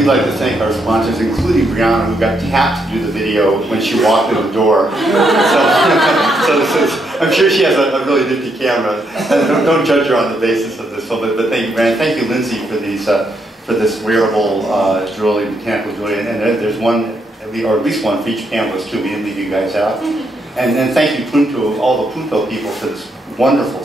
we'd like to thank our sponsors, including Brianna, who got tapped to do the video when she walked in the door. so, so is, I'm sure she has a, a really nifty camera. Don't, don't, judge her on the basis of this but, but thank you, Brianna. Thank you, Lindsay, for these uh, for this wearable uh, drilling, mechanical drilling. And there's one, or at least one for each panelist too. We didn't leave you guys out. And then thank you, Punto, all the Punto people for this wonderful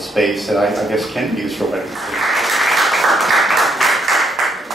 space that I, I guess can be used for weddings.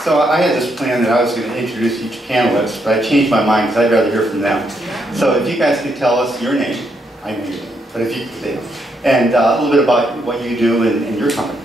So I had this plan that I was going to introduce each panelist, but I changed my mind because I'd rather hear from them. So if you guys could tell us your name, I know your name, but if you could, and uh, a little bit about what you do and, and your company.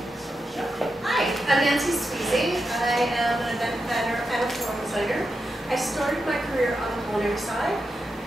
Hi, I'm Nancy Swiezy. I am an event planner and a floor designer. I started my career on the culinary side.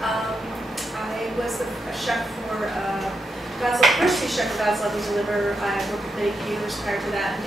Um, I was a chef for uh, God's Love, first chef for God's and Deliver. I worked with many caterers prior to that and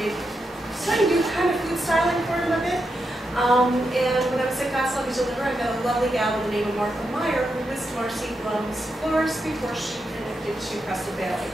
starting to do kind of food styling for him a bit. Um, and when I was at God's Love I met a lovely gal by the name of Martha Meyer, who was Marcy Blum's florist before she connected to Crystal Bailey.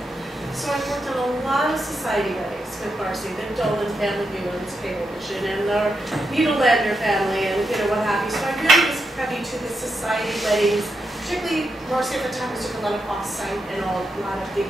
So I worked on a lot of society weddings with Marcy, the Dolan family Newlands Cablevision, and the Needlelander family, and you know what have you. So I really was privy to the society weddings, particularly Marcy at the time was doing a lot of off-site and all, a lot of the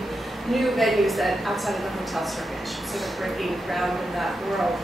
new venues that outside of the hotel circuit, sort of breaking ground in that world.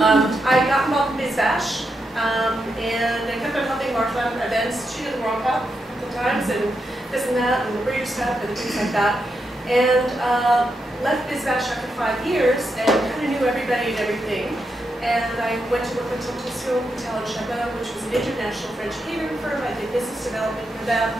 Um, I got involved in BizBash, um, and I kept on helping Martha events. She did the World Cup at the times, and this and that, and the Breeders' Cup, and things like that. And uh, left BizBash after five years, and kind of knew everybody and everything. And I went to work with Tocqueville Potel et Chabot, which was an international French catering firm. I did business development for them.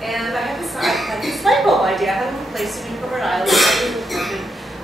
And I had this, I had this light bulb idea. I had a little place in Newport, Rhode Island.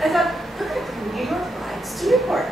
I thought, look at the New York rides to Newport.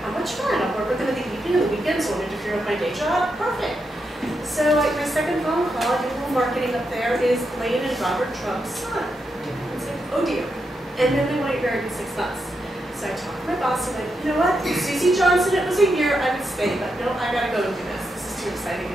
How much fun. I'll work with them in the evening and the weekends, won't interfere with my day job. Perfect. So like, my second phone call, I did a little marketing up there, is Blaine and Robert Trump's son. I said, oh dear. And then they want to get married in six months. So I talked to my boss and went, you know what, Susie Johnson, it was a year, I would stay, but no, I gotta go and do this. This is too exciting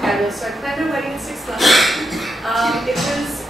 fabulous. So I planned my wedding in six months. Um, it was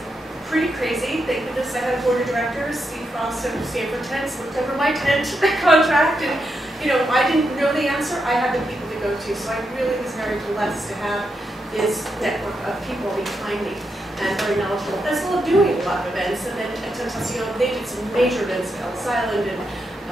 pretty crazy. Thank goodness I had board of directors. Steve Frost of Stamford Tents looked over my tent contract and you know, I didn't know the answer, I had the people to go to. So I really was very blessed to have this network of people behind me and very knowledgeable, well as doing a lot of events. And then at Tentacion, they did some major events at Ellis Island and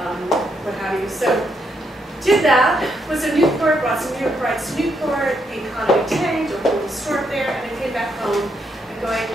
um, what have you. So did that, was in Newport, brought some New York rides to Newport, the economy tanked, opened a store there, and I came back home and going,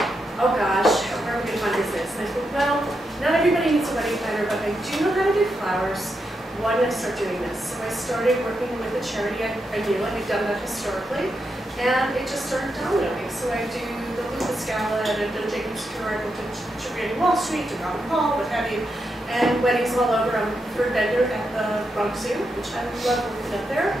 oh gosh, where are we going to find business? And I thought, well, not everybody needs a wedding planner, but I do know how to do flowers. Why don't I start doing this? So I started working with a charity I, I knew, and we've done that historically, and it just started dominoing. So I do the Lucas Gala, and I've done Jacob's Cure, I've done Wall Street, to Robin Hall, what have you and weddings all over. I'm a preferred vendor at the Bronx Zoo, which I love working up there.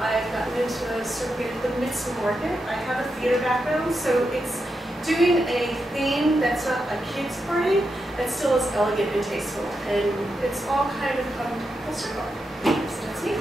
I've gotten into serving at the Mitzvah Market. I have a theater background, so it's doing a theme that's not a kid's party, that still is elegant and tasteful. And it's all kind of come full circle. So that's me.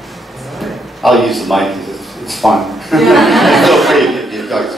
I'll use the mic because it's, it's fun. Feel free if you guys.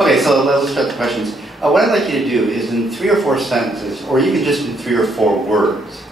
Okay, so let's start the questions. Uh, what I'd like you to do is in three or four sentences, or even just in three or four words,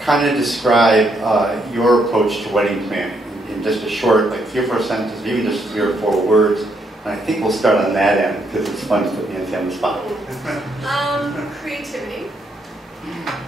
kind of describe uh, your approach to wedding planning in, in just a short, like three or four sentences, even just three or four words. And I think we'll start on that end because it's fun to put me on the spot. um, creativity,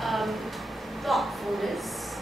um, thoughtfulness,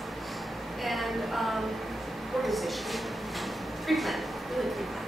and um, organization. Pre-planning, really pre-planning.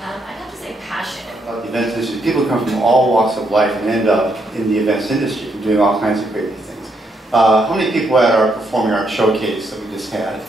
Um, I'd have to say passion. About the events industry, people come from all walks of life and end up in the events industry doing all kinds of crazy things. Uh, how many people at our performing arts showcase that we just had?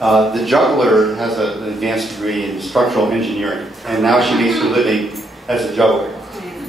Uh, the juggler has a, an advanced degree in structural engineering, and now she makes her living as a juggler.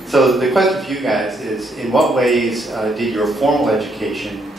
So the question for you guys is, in what ways uh, did your formal education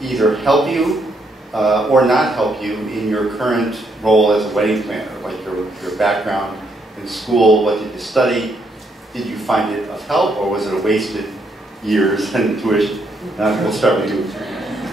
either help you uh, or not help you in your current role as a wedding planner, like your, your background in school? What did you study? Did you find it of help, or was it a wasted years and tuition? Uh, we'll start with you.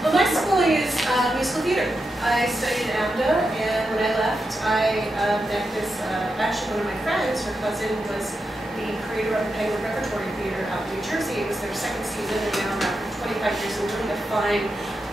Well, my schooling is uh, musical theater. I studied at AMDA, and when I left, I met this, uh, actually one of my friends, her cousin was the creator of the Penguin Repertory Theater out in New Jersey. It was their second season, and now after 25 years, I'm doing a fine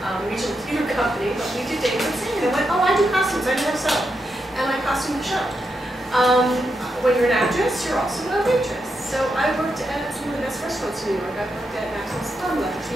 um, regional theater company, but we did and singing. I went, oh, I do costumes, I know so. And I costume the show. Um, when you're an actress, you're also a waitress. So I worked at some of the best restaurants in New York. I worked at Maxwell's Plum, Legacy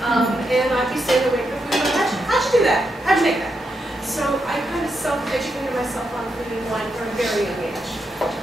um, and I'd be saying to wait for food, how'd you, how'd you do that? How'd you make that? So I kind of self-educated myself on food and wine from a very young age.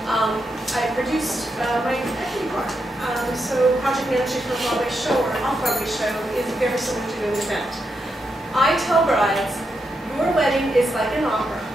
Um, I produced uh, my equity bar. Um, so project managing for a Broadway show or an off-Broadway show is very similar to an event. I tell brides, your wedding is like an opera.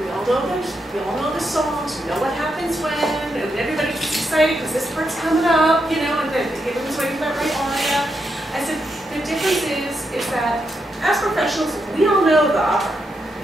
We all know those, we all know the songs, we know what happens when, and everybody gets excited because this part's coming up, you know, and then everyone's waiting for that right aria. I said, the difference is, is that as professionals, we all know the opera,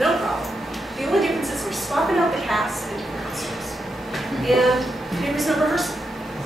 no problem. The only difference is we're swapping out the cast and different costumes. And there was no rehearsal.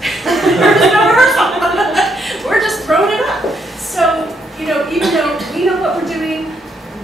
there was no rehearsal. we're just throwing it up. So, you know, even though we know what we're doing,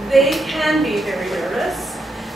they can be very nervous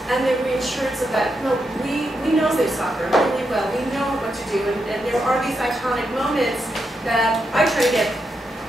and the reassurance of that, no, we, we know they soccer really well. We know what to do, and, and there are these iconic moments that I try to get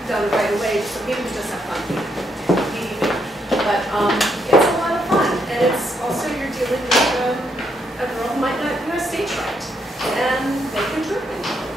done right away so people just have fun. But um, it's a lot of fun, and it's also you're dealing with um, a girl who might not a stage right, and they can trip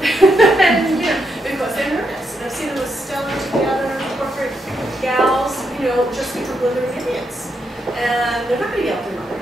and you know, because they're nervous. And I've seen them with stellar together, corporate gals, you know, just because they're idiots and they're not going to yell at their mother.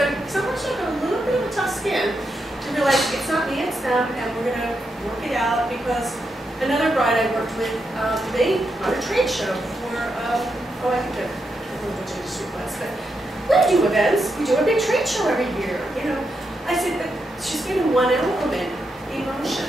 So sometimes you have a little bit of a tough skin to realize it's not me, it's them, and we're going to work it out because another bride I worked with, um, they run a trade show for, um, oh, I think they're, I don't know which industry was, but we do events. We do a big trade show every year, you know. I said, but she's given one element, emotion.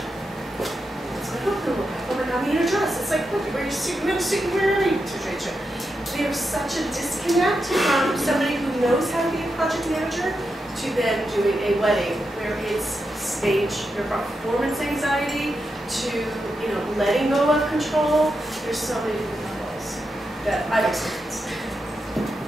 It's like, oh, oh my God, I'm in a dress. It's like, look, wear your suit, wear a suit, wear a trade show there's such a disconnect from somebody who knows how to be a project manager to then doing a wedding where it's stage, your performance anxiety to, you know, letting go of control. There's so many different levels that I've experienced.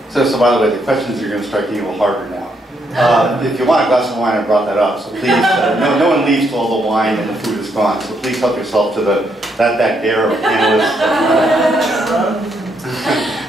So, so by the way, the questions are going to strike you a little harder now. Uh, if you want a glass of wine, I brought that up. So please, uh, no, no one leaves till all the wine and the food is gone. So please help yourself to the that that dare of panelists.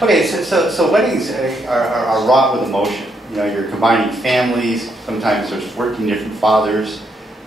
okay, so, so, so weddings are, are, are, wrought with emotion. You know, you're combining families, sometimes there's working different fathers.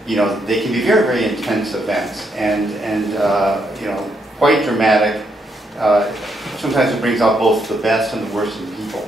You know, they can be very, very intense events and, and uh, you know, quite dramatic. Uh, sometimes it brings out both the best and the worst in people.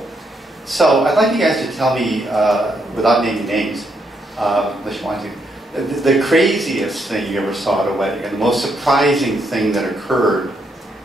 So I'd like you guys to tell me, uh, without naming names, uh, unless you want to, the, the craziest thing you ever saw at a wedding and the most surprising thing that occurred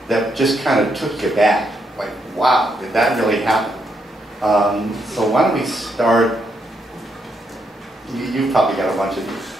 that just kind of took you back. Like, wow, did that really happen? Um, so why don't we start? You, you probably got a bunch of these.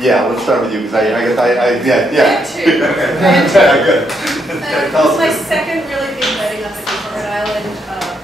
Yeah, let's start with you because I, I guess I, I yeah, yeah. Two. yeah, good. Um, this was my second really big wedding up at Newport Island. Uh,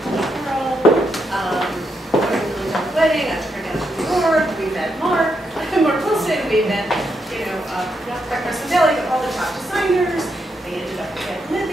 um, really done wedding. I took her down to New York. We met Mark, Mark Wilson. We met, you know, uh, Breakfast Deli, but all the top designers. They ended up at Libby.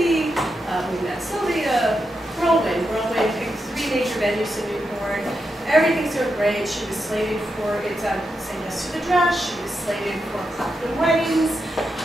Um, we met Sylvia, Whirlwind. Whirlwind picked three major venues in Newport. Everything's doing great. She was slated for, it's um, Say Yes to the Dress. She was slated for Clapham Weddings.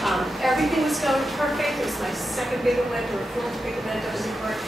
Um, everything was going perfect. It was my second big event or fourth big event of Newport.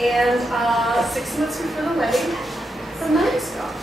And uh, six months before the wedding, the money's gone.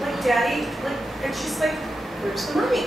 Like, Daddy, like, and she's like, where's the money?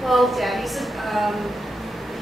Well, Daddy's, um,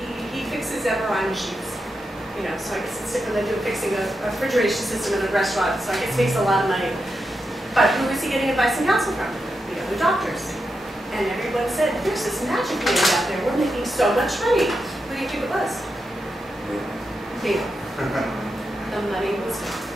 he, he fixes MRI machines you know, so I guess it's different than doing fixing a, a refrigeration system in a restaurant, so I guess it makes a lot of money. But who is he getting advice and counsel from? The other doctors. And everyone said, there's this magic land out there, we're making so much money. Who do you think it was? Me. the money was gone.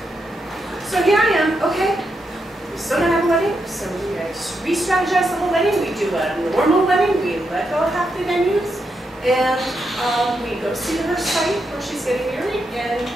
So here I am, okay, we still don't have a wedding, so we uh, re-strategize the whole wedding, we do a normal wedding, we let go of half the venues, and um, we go see her site where she's getting married, and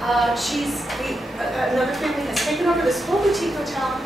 uh, she's, we, uh, another family has taken over this whole boutique hotel,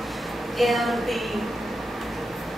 and the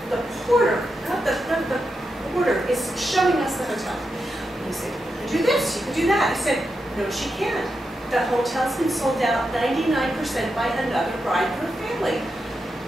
the porter, not the, not the porter, is showing us the hotel. And he said, you can do this, you can do that. I said, no, she can't. The hotel's been sold out 99% by another bride for a family.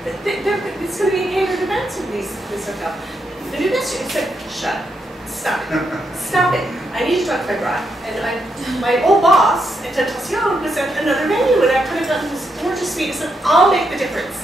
It's going to be a catered event in this hotel. You can do this. She said, shut stop it, stop it. I need to talk to my bride. And I, my old boss at Tentacion was at another venue, and I could have gotten this gorgeous suite. I said, I'll make the difference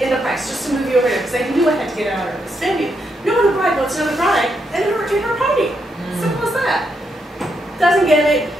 in the price just to move you over there, because I knew I had to get out of this venue. No other bride wants another bride and her, in her party. Hmm. Simple as that. Doesn't get it.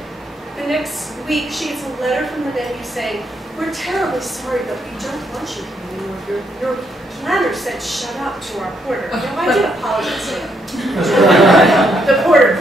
The next week, she gets a letter from the venue saying, we're terribly sorry, but we don't want you here anymore. Your, your planner said shut up to our porter. Now, I did apologize to the porter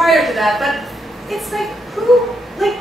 prior to that, but it's like, who, like,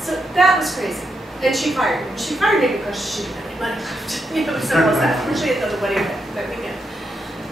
so that was crazy. And she fired me. She fired me because she didn't have any money left. you know, simple as that. She had the wedding that, that weekend.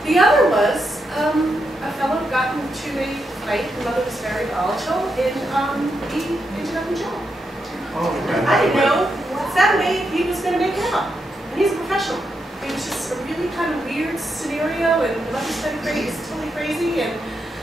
The other was um, a fellow got into a fight. The mother was very volatile, and um, he ended up in jail. Oh, I didn't know Saturday he was going to make it out, and he's a professional. It was just a really kind of weird scenario, and the mother's been crazy, it's totally crazy, and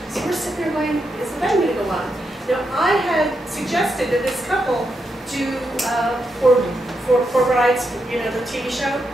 so we're sitting there going, is the wedding going to go on? Now, I had suggested that this couple do uh, for, for, for Brides, you know, the TV show.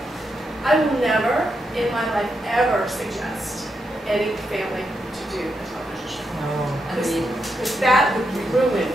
I will never in my life ever suggest any family to do a television show. Oh, agreed. Because that would ruin,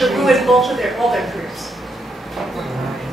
would ruin both of their, all their careers.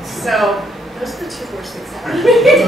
So, those are the two worst things that happened to me.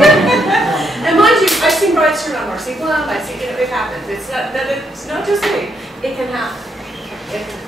And mind you, I've seen brides turn on Marcy Blum, I've seen, it, it happens. It's not, that it's not just me, it can happen. It can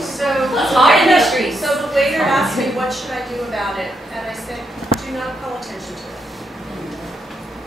so, our industry. so the waiter asked me, what should I do about it? And I said, do not call attention to it.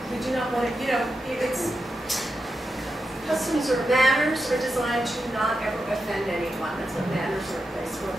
We do not want to, you know, it's, customs or manners are designed to not ever offend anyone. That's what manners are a place for.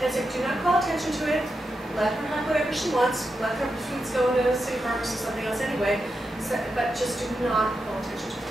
And I said, do not call attention to it. Let her have whatever she wants. Let her foods go to city farmers or something else anyway. So, but just do not call attention to it.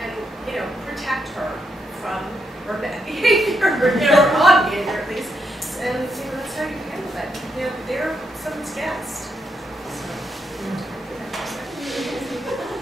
And, you know, protect her from her bad behavior, you know, or odd behavior at least. And, you know, that's how you handle that. You know, they're someone's guest.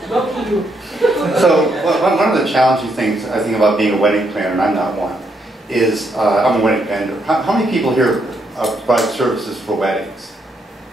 So one of the challenging things I think about being a wedding planner, and I'm not one, is uh, I'm a wedding vendor. How, how many people here uh, provide services for weddings?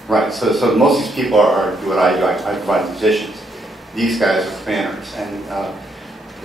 Right. So so most of these people are, are do what I do. I, I provide musicians. These guys are planners, and uh,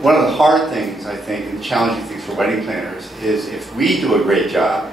one of the hard things I think and challenging things for wedding planners is if we do a great job,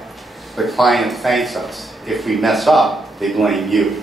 the client thanks us. If we mess up, they blame you.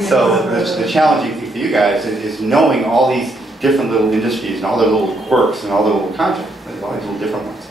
So the, the challenging thing for you guys is, is knowing all these different little industries and all their little quirks and all their little contracts, all these little different ones.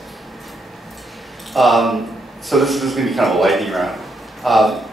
Um, so this, this is going to be kind of a lightning round. Um,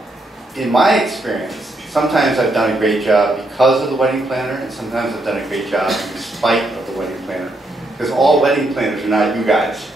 in my experience, sometimes I've done a great job because of the wedding planner, and sometimes I've done a great job in spite of the wedding planner. Because all wedding planners are not you guys.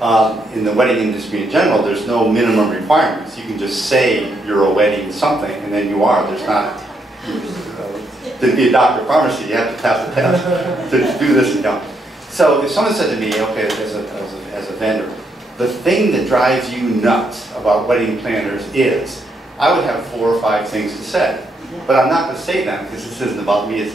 Um, in the wedding industry in general, there's no minimum requirements. You can just say you're a wedding something, and then you are. There's not. Uh, to be a doctor of pharmacy, you have to pass the test to do this and don't. So if someone said to me, okay, as a, as a, as a vendor, the thing that drives you nuts about wedding planners is, I would have four or five things to say. But I'm not going to say them because this isn't about me, it's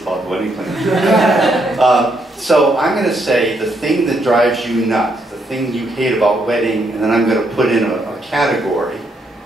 about the wedding planner. um, so I'm going to say the thing that drives you nuts, the thing you hate about wedding, and then I'm going to put in a, a category,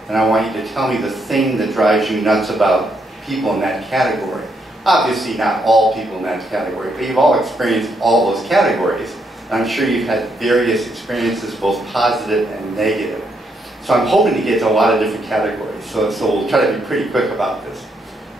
and I want you to tell me the thing that drives you nuts about people in that category. Obviously, not all people in that category, but you've all experienced all those categories. I'm sure you've had various experiences, both positive and negative. So I'm hoping to get to a lot of different categories. So, so we'll try to be pretty quick about this.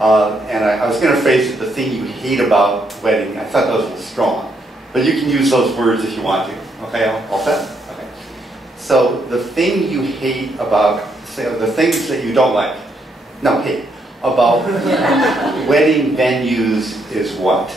Uh, and I, I was going to phrase it, the thing you hate about wedding. I thought that was a little strong. But you can use those words if you want to. Okay, all, all set? Okay. So the thing you hate about, say, the things that you don't like, no, hate, about wedding venues is what?